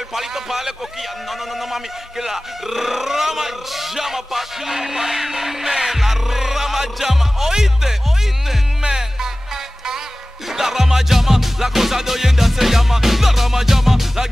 el palito para darle coquilla. No, no, no, no, mami. Que la rama llama pa' acá. Man, la rama llama. ¿Oíste? ¿Oíste? Man. La rama llama, la cosa de hoy en día se llama. La rama llama, la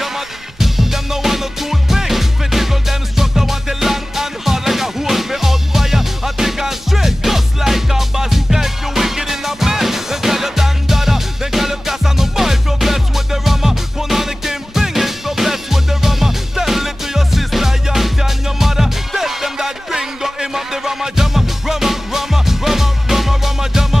rama jama, rama, rama, rama, rama, rama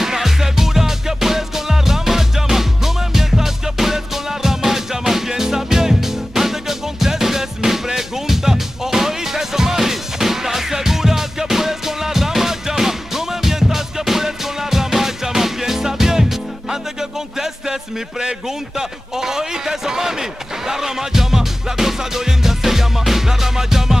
contestes mi pregunta. ¿O oíste eso, mami? La rama llama, la cosa de hoy en se llama. La rama llama.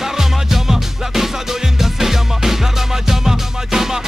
La rama llama, la cosa de hoy en se llama. La rama llama, rama llama.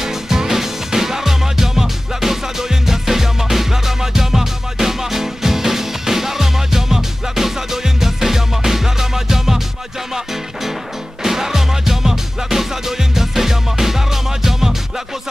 La rama llama, la cosa de hoy en se llama. La rama llama, rama llama.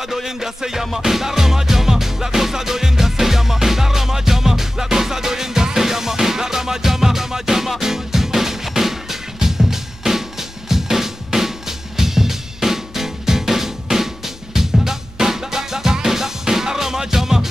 Cosa de hoy se llama. La rama llama, la cosa de hoy en se llama. La rama llama, la cosa de hoy en se llama. La rama llama, rama llama.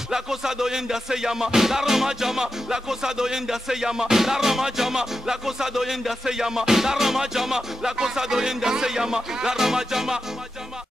La, cosa de hoy se llama. La rama llama, la cosa de hoy en se llama. La rama llama, la cosa de hoy en se llama. La rama llama, la cosa de hoy se llama. La rama llama.